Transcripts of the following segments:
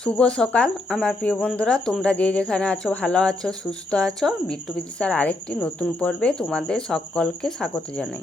শুভ সকাল, আমার প্রিয় বন্ধুরা। তোমরা যে যেখানে আছো, ভালো আছো, সুস্থ আছো, বিট্টু বিদিশার আরেকটি নতুন পর্বে তোমাদের সকলকে স্বাগত জানাই।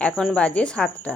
এখন বাজে সাতটা।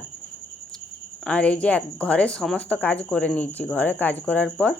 আর এই যে এক ঘরের সমস্ত কাজ করে নিচ্ছি ঘরে কাজ করার পর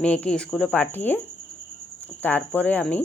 মেয়েকে স্কুলে পাঠিয়ে তারপরে আমি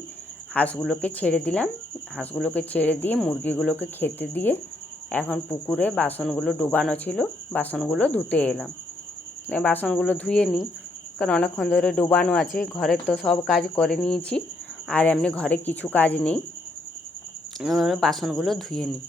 হাঁসগুলোকে ছেড়ে দিলাম। হাঁসগুলোকে ছেড়ে দিয়ে, মুরগিগুলোকে খেতে দিয়ে এখন পুকুরে বাসনগুলো ডোবানো ছিল। বাসনগুলো ধুতে এলাম। বাসনগুলো ধুয়ে নিই। কারণ অনেকক্ষণ ধরে ডোবানো আছে। ঘরের তো সব কাজ করে নিয়েছি। আর এমনি ঘরে কিছু কাজ নেই। বাসনগুলো ধুয়ে নিই।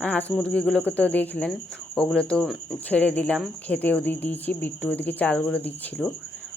আর হাঁস মুরগিগুলোকে তো দেখলেন, ওগুলো তো ছেড়ে দিলাম। খেতেও দিয়ে দিয়েছি, বিট্টু ওদিকে চালগুলো দিচ্ছিল।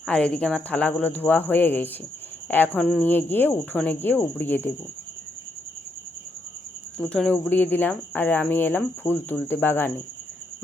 আর এদিকে আমার থালাগুলো ধোয়া হয়ে গেছে। এখন নিয়ে গিয়ে উঠোনে গিয়ে উবড়িয়ে দেবো। উঠোনে উবড়িয়ে দিলাম। আর আমি এলাম ফুল তুলতে বাগানে।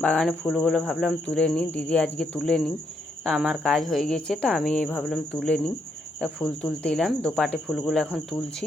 বাগানে ফুলগুলো ভাবলাম তুলে নিই। দিদি আজকে তুলে নিই। তা আমার কাজ হয়ে গেছে, তা আমি এই ভাবলাম তুলে নিই। তা ফুল তুলতে এলাম, দোপাটে ফুলগুলো এখন তুলছি।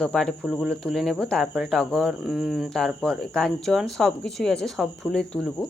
দোপাটে ফুলগুলো তুলে নেব, তারপরে টগর তারপর কাঞ্চন সব কিছুই আছে, সব ফুলে তুলবো।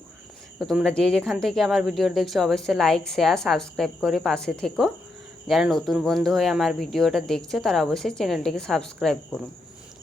তো তোমরা যে যেখান থেকে আমার ভিডিও দেখছ, অবশ্যই লাইক শেয়ার সাবস্ক্রাইব করে পাশে থেকো। যারা নতুন বন্ধু হয়ে আমার ভিডিওটা দেখছ, তারা অবশ্যই চ্যানেলটিকে সাবস্ক্রাইব করুন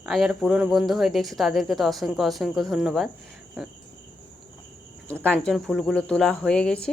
আর যারা পুরনো বন্ধু হয়ে দেখছ, তাদেরকে তো অসংখ্য অসংখ্য ধন্যবাদ। কাঞ্চন ফুলগুলো তোলা হয়ে গেছে।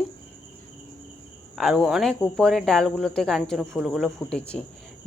আর অনেক উপরের ডালগুলোতে কাঞ্চন ফুলগুলো ফুটেছে।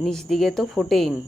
নিচ দিকে তো ফোটেইনি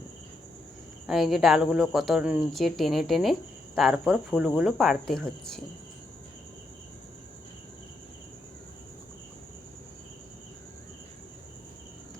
আর এই যে ডালগুলো কত নিচে টেনে টেনে তারপর ফুলগুলো পাড়তে হচ্ছে।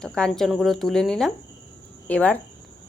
তো কাঞ্চনগুলো তুলে নিলাম। এবার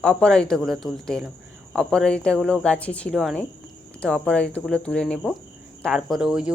অপরাজিতাগুলো তুলতে এলাম। অপরাজিতাগুলো গাছে ছিল অনেক, তো অপরাজিতাগুলো তুলে নেব। তারপরে ওই যে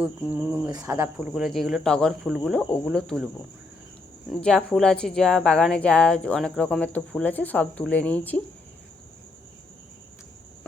সাদা ফুলগুলো যেগুলো, টগর ফুলগুলো, ওগুলো তুলবো। যা ফুল আছে, যা বাগানে যা অনেক রকমের তো ফুল আছে, সব তুলে নিয়েছি।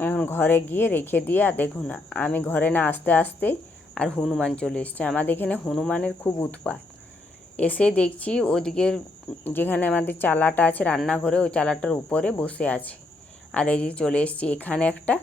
এখন ঘরে গিয়ে রেখে দিয়ে, আর দেখুন না, আমি ঘরে না আসতে আসতে আর হনুমান চলে এসছে। আমাদের এখানে হনুমানের খুব উৎপাত। এসে দেখছি ওদিকের যেখানে আমাদের চালাটা আছে, রান্নাঘরে, ওই চালাটার উপরে বসে আছে। আর এই যে চলে এসছি, এখানে একটা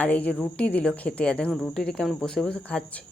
আর এই যে রুটি দিল খেতে, আর দেখুন রুটিটা কেমন বসে বসে খাচ্ছে।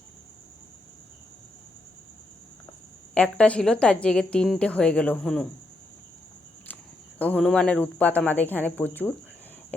একটা ছিল তার জায়গায় তিনটে হয়ে গেল হনু তো হনুমানের উৎপাত আমাদের এখানে প্রচুর।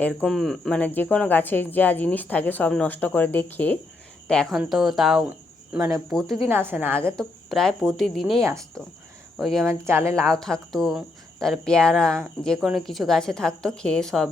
এরকম মানে যে কোনো গাছে যা জিনিস থাকে সব নষ্ট করে দেখে তো এখন তো তাও মানে প্রতিদিন আসে না, আগে তো প্রায় প্রতিদিনেই আসতো। ওই যে আমার চালে লাউ থাকতো, তার পেয়ারা, যে কোনো কিছু গাছে থাকতো, খেয়ে সব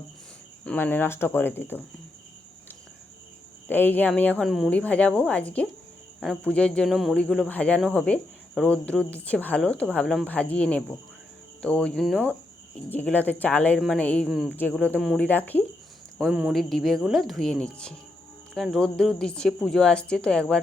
মানে নষ্ট করে দিত। তো এই যে আমি এখন মুড়ি ভাজাবো আজকে। পুজোর জন্য মুড়িগুলো ভাজানো হবে। রোদ রোদ দিচ্ছে ভালো, তো ভাবলাম ভাজিয়ে নেব। তো ওই জন্য যেগুলোতে চালের মানে এই যেগুলোতে মুড়ি রাখি, ওই মুড়ির ডিবেগুলো ধুয়ে নিচ্ছি। কারণ রোদ রোদ দিচ্ছে, পুজো আসছে, তো একবার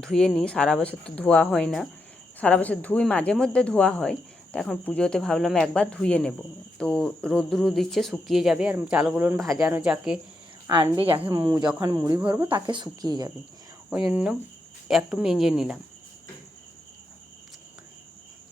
ধুয়ে নিই। সারা বছর তো ধোয়া হয় না। সারা বছর ধুই, মাঝে মধ্যে ধোয়া হয়। তো এখন পুজোতে ভাবলাম একবার ধুয়ে নেব। তো রোদ্রু দিচ্ছে, শুকিয়ে যাবে। আর চালগুলো ভাজানো যাকে আনবে যাকে মু- যখন মুড়ি ভরবো তাকে শুকিয়ে যাবে। ওই জন্য একটু মেজে নিলাম।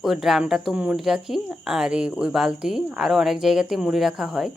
ওই ড্রামটা তো মুড়ি রাখি, আর এই, ওই বালতি আরও অনেক জায়গাতে মুড়ি রাখা হয়।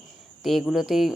তো এগুলোতেই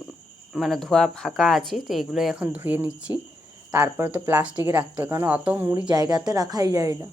মানে ধোয়া ফাঁকা আছে, তো এগুলো এখন ধুয়ে নিচ্ছি। তারপরে তো প্লাস্টিকে রাখতে হয়, কারণ অত মুড়ি জায়গাতে রাখাই যায় না।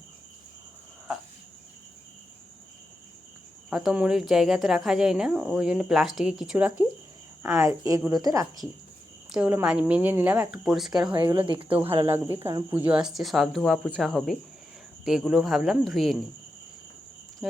অত মুড়ির জায়গাতে রাখা যায় না, ওই জন্য প্লাস্টিকে কিছু রাখি, আর এগুলোতে রাখি। তো এগুলো মেজে নিলাম। একটু পরিষ্কার হয়ে গেলো, দেখতেও ভালো লাগবে, কারণ পুজো আসছে, সব ধোয়া পোছা হবে। তো এগুলো ভাবলাম ধুয়ে নিই।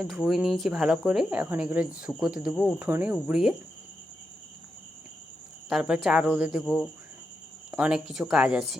ধুয়ে নিয়েছি ভালো করে। এখন এগুলো শুকোতে দেবো উঠোনে, উবড়িয়ে। তারপর চা রোদে দেবো। অনেক কিছু কাজ আছে।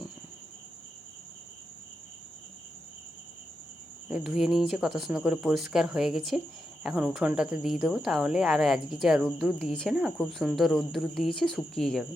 ধুয়ে নিয়েছে, কত সুন্দর করে পরিষ্কার হয়ে গেছে। এখন উঠোনটাতে দিয়ে দেবো, তাহলে আর আজকে যা রোদ্দুর দিয়েছে না, খুব সুন্দর রোদ্দুর দিয়েছে, শুকিয়ে যাবে।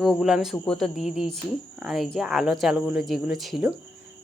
তো ওগুলো আমি শুকোতে দিয়ে দিয়েছি। আর এই যে আলো চালগুলো যেগুলো ছিল,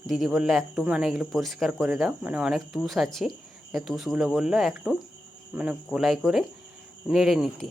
দিদি বলল একটু মানে এগুলো পরিষ্কার করে দাও মানে অনেক তুষ আছে। তুষগুলো বলল একটু মানে কোলাই করে নেড়ে নিতে।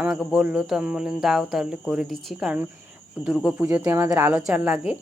আমাকে বলল তো আমি বললাম, দাও তাহলে করে দিচ্ছি। কারণ দুর্গা পুজোতে আমাদের আলো চাল লাগে।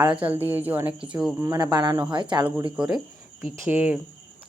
আলো চাল দিয়ে ওই যে অনেক কিছু মানে বানানো হয় চাল গুঁড়ি করে, পিঠে,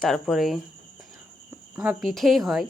তারপরে হ্যাঁ পিঠেই হয়।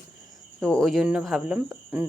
তো ওই জন্য ভাবলাম,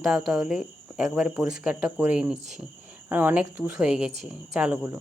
দাও তাহলে একবারে পরিষ্কারটা করেই নিচ্ছি। আর অনেক তুষ হয়ে গেছে চালগুলো।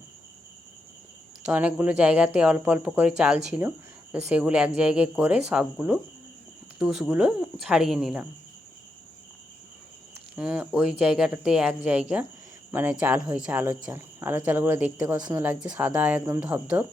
তো অনেকগুলো জায়গাতে অল্প অল্প করে চাল ছিল। তো সেগুলো এক জায়গায় করে সবগুলো তুষগুলো ছাড়িয়ে নিলাম। হ্যাঁ, ওই জায়গাটাতে এক জায়গা মানে চাল হয়েছে আলোর চাল। আলোর চালগুলো দেখতে কত সুন্দর লাগছে সাদা একদম ধপধপ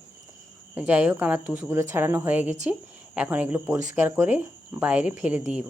যাই হোক আমার তুষগুলো ছাড়ানো হয়ে গেছে। এখন এগুলো পরিষ্কার করে বাইরে ফেলে দিব।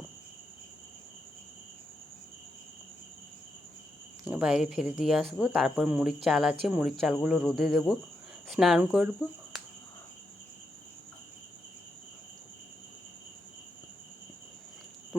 বাইরে ফেলে দিয়ে আসব। তারপর মুড়ির চাল আছে, মুড়ির চালগুলো রোদে দেবো। স্নান করব।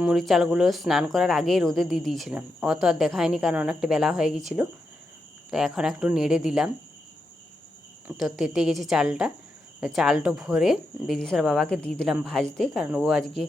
মুড়ির চালগুলো স্নান করার আগেই রোদে দিয়ে দিয়েছিলাম। অত আর দেখায়নি কারণ অনেকটা বেলা হয়ে গেছিল তো এখন একটু নেড়ে দিলাম। তো তেতে গেছে চালটা। চালটা ভরে বিদিশার বাবাকে দিয়ে দিলাম ভাজতে, কারণ ও আজকে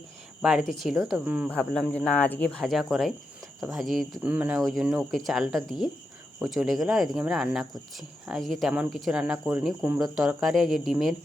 বাড়িতে ছিল। তো ভাবলাম যে না, আজকে ভাজা করাই। তো ভাজি মানে ওই জন্য ওকে চালটা দিয়ে ও চলে গেলো। আর এদিকে আমরা রান্না করছি। আজকে তেমন কিছু রান্না করিনি। কুমড়োর তরকারি আর যে ডিমের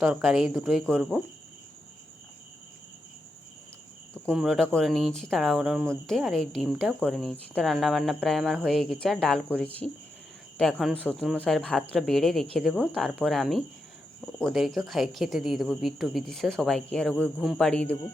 তরকারি, এই দুটোই করব। তো কুমড়োটা করে নিয়েছি তাড়াহুড়োর মধ্যে, আর এই ডিমটাও করে নিয়েছি। তো রান্না বান্না প্রায় আমার হয়ে গেছে, আর ডাল করেছি। তো এখন শ্বশুরমশাইয়ের ভাতটা বেড়ে রেখে দেবো। তারপরে আমি ওদেরকে খাই, খেতে দিয়ে দেবো। বিট্টু বিদিশা সবাইকে, আর ওগুলো ঘুম পাড়িয়ে দেবো।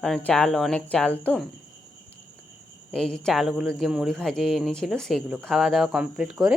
কারণ চাল, অনেক চাল তো। এই যে চালগুলো যে মুড়ি ভাজে এনেছিল সেগুলো খাওয়া দাওয়া কমপ্লিট করে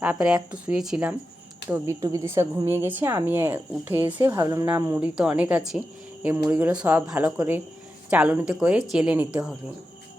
তারপরে একটু শুয়েছিলাম। তো বিট্টু বিদিশা ঘুমিয়ে গেছে, আমি উঠে এসে ভাবলাম, না, মুড়ি তো অনেক আছে, এই মুড়িগুলো সব ভালো করে চালনিতে করে চেলে নিতে হবে।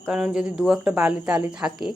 কারণ যদি দু একটা বালি তালি থাকে,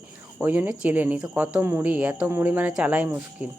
ওই জন্য চেলে নিই তো কত মুড়ি, এত মুড়ি মানে চালাই মুশকিল।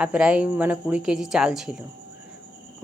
আর প্রায় মানে কুড়ি কেজি চাল ছিল।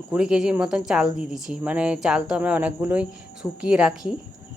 কুড়ি কেজির মতন চাল দিয়ে দিছি মানে চাল তো আমরা অনেকগুলোই শুকিয়ে রাখি,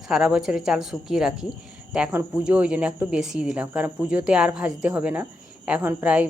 সারা বছরের চাল শুকিয়ে রাখি। তো এখন পুজো ওই জন্য একটু বেশি দিলাম। কারণ পুজোতে আর ভাজতে হবে না। এখন প্রায়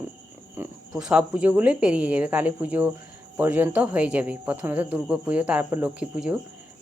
সব পুজোগুলোই পেরিয়ে যাবে। কালী পুজো পর্যন্ত হয়ে যাবে। প্রথমে তো দুর্গা পুজো, তারপর লক্ষ্মী পুজো।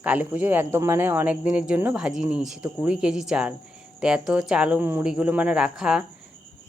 কালী পুজো একদম মানে অনেক দিনের জন্য ভাজিয়ে নিয়েছি। তো কুড়ি কেজি চাল। তো এত চাল মুড়িগুলো মানে রাখা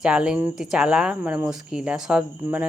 চাল নিতে চালা মানে মুশকিল। আর সব মানে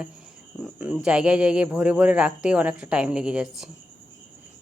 জায়গায় জায়গায় ভরে ভরে রাখতে অনেকটা টাইম লেগে যাচ্ছে।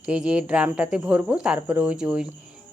তো এই যে ড্রামটাতে ভরবো, তারপরে ওই যে ওই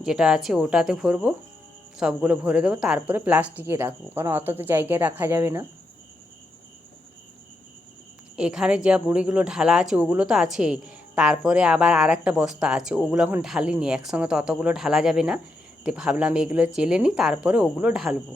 যেটা আছে ওটাতে ভরবো। সবগুলো ভরে দেবো, তারপরে প্লাস্টিকে রাখব, কারণ অত তো জায়গায় রাখা যাবে না। এখানে যা বুড়িগুলো ঢালা আছে, ওগুলো তো আছে তারপরে আবার আর একটা বস্তা আছে, ওগুলো এখন ঢালিনি, একসঙ্গে তো অতগুলো ঢালা যাবে না। তো ভাবলাম এগুলো চেলে নিই তারপরে ওগুলো ঢালবো।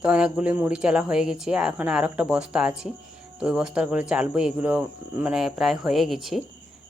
তো অনেকগুলো মুড়ি চালা হয়ে গেছে এখন আর একটা বস্তা আছে, তো ওই বস্তার করে চালবো, এগুলো মানে প্রায় হয়ে গেছে।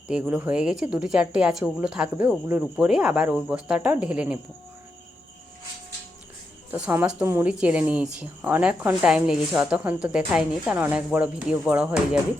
তো এগুলো হয়ে গেছে। দুটি চারটে আছে, ওগুলো থাকবে, ওগুলোর উপরে আবার ওই বস্তাটাও ঢেলে নেব। তো সমস্ত মুড়ি চেলে নিয়েছি। অনেকক্ষণ টাইম লেগেছে, অতক্ষণ তো দেখায়নি কারণ অনেক বড় ভিডিও বড় হয়ে যাবে।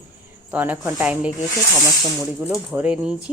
তো অনেকক্ষণ টাইম লেগেছে, সমস্ত মুড়িগুলো ভরে নিয়েছি।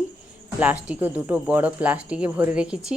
প্লাস্টিকও দুটো বড় প্লাস্টিকে ভরে রেখেছি।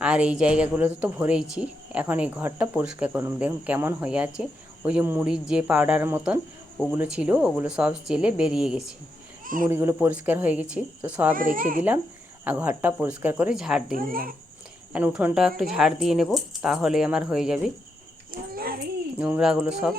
আর এই জায়গাগুলোতে তো ভরেইছি। এখন এই ঘরটা পরিষ্কার করুন, দেখুন কেমন হয়ে আছে। ওই যে মুড়ির যে পাউডার মতন, ওগুলো ছিল, ওগুলো সব চেলে বেরিয়ে গেছে। মুড়িগুলো পরিষ্কার হয়ে গেছে, তো সব রেখে দিলাম আর ঘরটা পরিষ্কার করে ঝাড় দিয়ে নিলাম। আর উঠোনটা একটু ঝাড় দিয়ে নেব, তাহলে আমার হয়ে যাবে। নোংরাগুলো সব।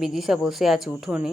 বিদিশা বসে আছে উঠোনে,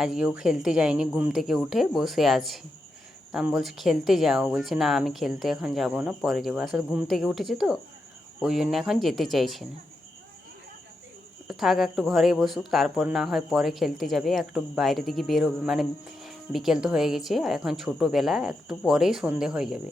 আজকেও খেলতে যায়নি, ঘুম থেকে উঠে বসে আছে। আমি বলছি, খেলতে যাও। বলছে, না, আমি খেলতে এখন যাব না, পরে যাব। আসলে ঘুম থেকে উঠেছে তো, ওই জন্য এখন যেতে চাইছে না। থাক, একটু ঘরে বসুক, তারপর না হয় পরে খেলতে যাবে। একটু বাইরে দিকে বেরোবে মানে বিকেল তো হয়ে গেছে, আর এখন ছোটোবেলা, একটু পরেই সন্ধে হয়ে যাবে।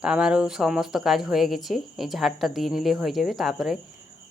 তা আমারও সমস্ত কাজ হয়ে গেছে, এই ঝাড়টা দিয়ে নিলে হয়ে যাবে। তারপরে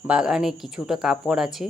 বাগানে কিছুটা কাপড় আছে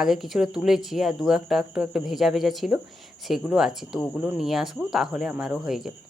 আগে কিছুটা তুলেছি আর দু একটা একটু একটা ভেজা ভেজা ছিল, সেগুলো আছে, তো ওগুলো নিয়ে আসব, তাহলে আমারও হয়ে যাবে।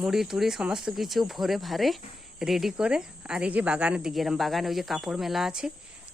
মুড়ি টুড়ি সমস্ত কিছু ভরে ভারে রেডি করে, আর এই যে বাগানের দিকে এরম বাগানে ওই যে কাপড় মেলা আছে,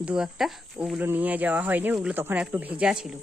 দু একটা, ওগুলো নিয়ে যাওয়া হয়নি, ওগুলো তখন একটু ভেজা ছিল,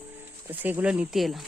তো সেগুলো নিতে এলাম।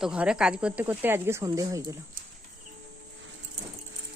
তো ঘরে কাজ করতে করতে আজকে সন্ধে হয়ে গেল।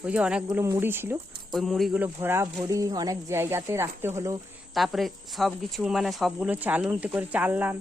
ওই যে অনেকগুলো মুড়ি ছিল, ওই মুড়িগুলো ভরা ভরি অনেক জায়গাতে রাখতে হলো। তারপরে সব কিছু মানে সবগুলো চালনতে করে চাললাম,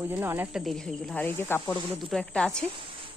ওই জন্য অনেকটা দেরি হয়ে গেলো। আর এই যে কাপড়গুলো দুটো একটা আছে,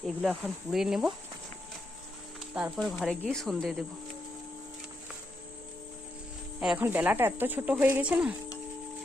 এগুলো এখন পুড়ে নেব। তারপরে ঘরে গিয়ে সন্ধে দেব। এখন বেলাটা এত ছোট হয়ে গেছে না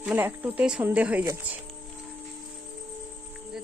মানে একটুতেই সন্ধে হয়ে যাচ্ছে।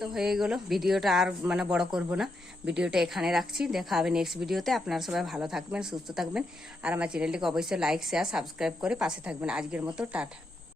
তো হয়ে গেল। ভিডিওটা আর মানে বড় করব না। ভিডিওটা এখানে রাখছি। দেখা হবে নেক্সট ভিডিওতে। আপনারা সবাই ভালো থাকবেন, সুস্থ থাকবেন। আর আমার চ্যানেলটিকে অবশ্যই লাইক শেয়ার সাবস্ক্রাইব করে পাশে থাকবেন। আজকের মতো, টাটা।